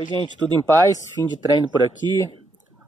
Oi, gente, tudo em paz? Fim de treino por aqui,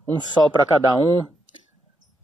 um sol para cada um.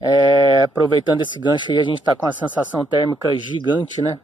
É, aproveitando esse gancho aí, a gente está com uma sensação térmica gigante, né?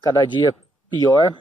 Cada dia pior.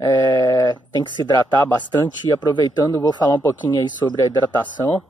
É, tem que se hidratar bastante e aproveitando, vou falar um pouquinho aí sobre a hidratação.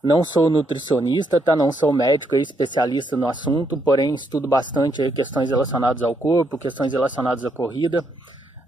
Não sou nutricionista, tá? Não sou médico aí, especialista no assunto, porém estudo bastante questões relacionadas ao corpo, questões relacionadas à corrida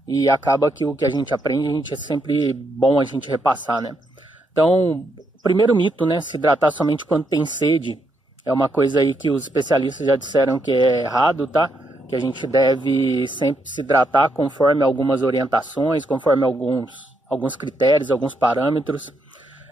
e acaba que o que a gente aprende, a gente é sempre bom a gente repassar, né? Então, o primeiro mito, né, se hidratar somente quando tem sede, é uma coisa aí que os especialistas já disseram que é errado, tá? Que a gente deve sempre se hidratar conforme algumas orientações, conforme alguns, alguns critérios, alguns parâmetros.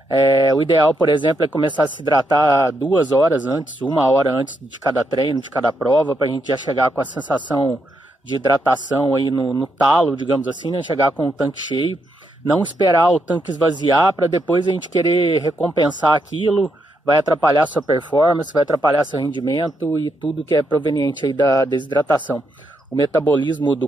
É, o ideal, por exemplo, é começar a se hidratar duas horas antes, uma hora antes de cada treino, de cada prova, para a gente já chegar com a sensação de hidratação aí no, no talo, digamos assim, né? Chegar com o tanque cheio, não esperar o tanque esvaziar para depois a gente querer recompensar aquilo, vai atrapalhar sua performance, vai atrapalhar seu rendimento e tudo que é proveniente aí da desidratação. O metabolismo do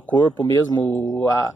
corpo mesmo, a,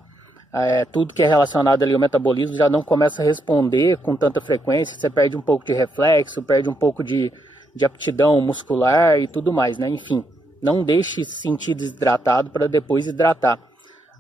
a, é, tudo que é relacionado ali ao metabolismo já não começa a responder com tanta frequência, você perde um pouco de reflexo, perde um pouco de, de aptidão muscular e tudo mais, né? Enfim, não deixe se sentir desidratado para depois hidratar.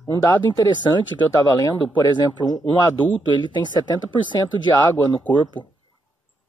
Um dado interessante que eu estava lendo, por exemplo, um adulto ele tem 70% de água no corpo.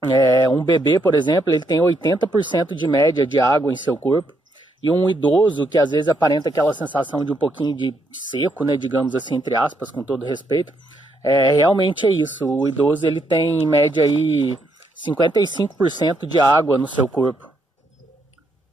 É, um bebê, por exemplo, ele tem 80% de média de água em seu corpo. E um idoso que às vezes aparenta aquela sensação de um pouquinho de seco, né, digamos assim, entre aspas, com todo respeito, é, realmente é isso. O idoso ele tem em média aí 55% de água no seu corpo.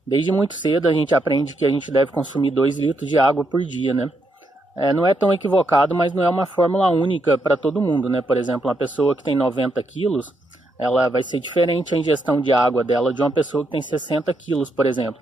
Desde muito cedo a gente aprende que a gente deve consumir 2 litros de água por dia, né? É, não é tão equivocado, mas não é uma fórmula única para todo mundo, né? Por exemplo, uma pessoa que tem 90 quilos, ela vai ser diferente a ingestão de água dela de uma pessoa que tem 60 quilos, por exemplo.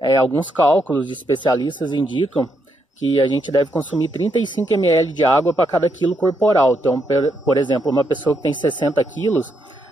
É, alguns cálculos de especialistas indicam que a gente deve consumir 35 ml de água para cada quilo corporal. Então, por exemplo, uma pessoa que tem 60 quilos,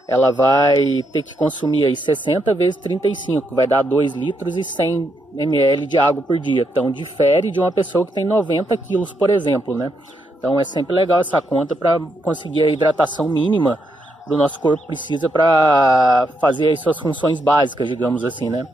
ela vai ter que consumir aí 60 vezes 35, vai dar 2 litros e 100 ml de água por dia. Então difere de uma pessoa que tem 90 quilos, por exemplo, né? Então é sempre legal essa conta para conseguir a hidratação mínima do nosso corpo precisa para fazer as suas funções básicas, digamos assim, né?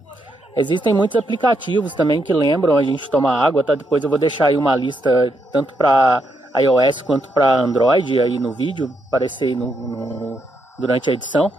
Existem muitos aplicativos também que lembram a gente tomar água, tá? Depois eu vou deixar aí uma lista tanto para iOS quanto para Android aí no vídeo, aparecer no, no durante a edição.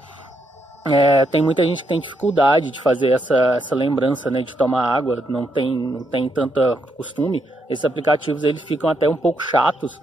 É, tem muita gente que tem dificuldade de fazer essa, essa lembrança né, de tomar água, não tem, não tem tanta costume. Esses aplicativos eles ficam até um pouco chatos,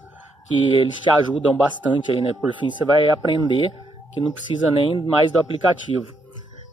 que eles te ajudam bastante aí, né? Por fim, você vai aprender que não precisa nem mais do aplicativo.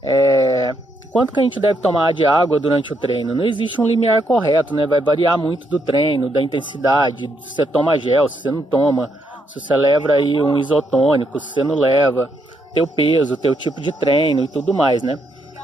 É, quanto que a gente deve tomar de água durante o treino? Não existe um limiar correto, né? Vai variar muito do treino, da intensidade, se você toma gel, se você não toma se você leva aí um isotônico, se você não leva, teu peso, teu tipo de treino e tudo mais, né?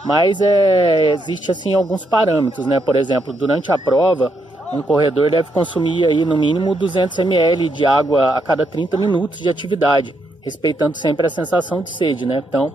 Mas é, existe assim alguns parâmetros, né? Por exemplo, durante a prova, um corredor deve consumir aí no mínimo 200 ml de água a cada 30 minutos de atividade, respeitando sempre a sensação de sede, né? Então,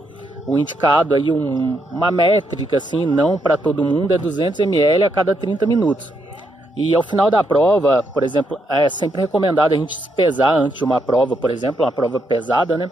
o indicado aí um, uma métrica assim, não para todo mundo é 200 ml a cada 30 minutos. E ao final da prova, por exemplo, é sempre recomendado a gente se pesar antes de uma prova, por exemplo, uma prova pesada, né?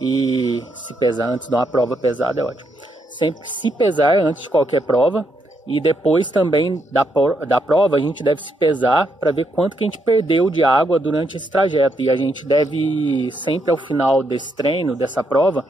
E se pesar antes de uma prova pesada é ótimo. Sempre se pesar antes de qualquer prova e depois também da, da prova a gente deve se pesar para ver quanto que a gente perdeu de água durante esse trajeto. E a gente deve sempre ao final desse treino, dessa prova,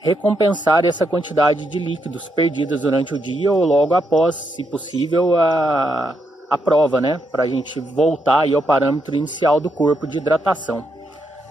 recompensar essa quantidade de líquidos perdidas durante o dia ou logo após, se possível, a a prova, né? Para a gente voltar aí ao parâmetro inicial do corpo de hidratação.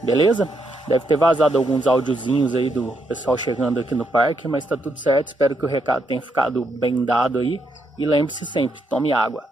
Beleza? Deve ter vazado alguns áudiozinhos aí do pessoal chegando aqui no parque, mas tá tudo certo. Espero que o recado tenha ficado bem dado aí. E lembre-se sempre, tome água.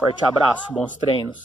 Forte abraço, bons treinos.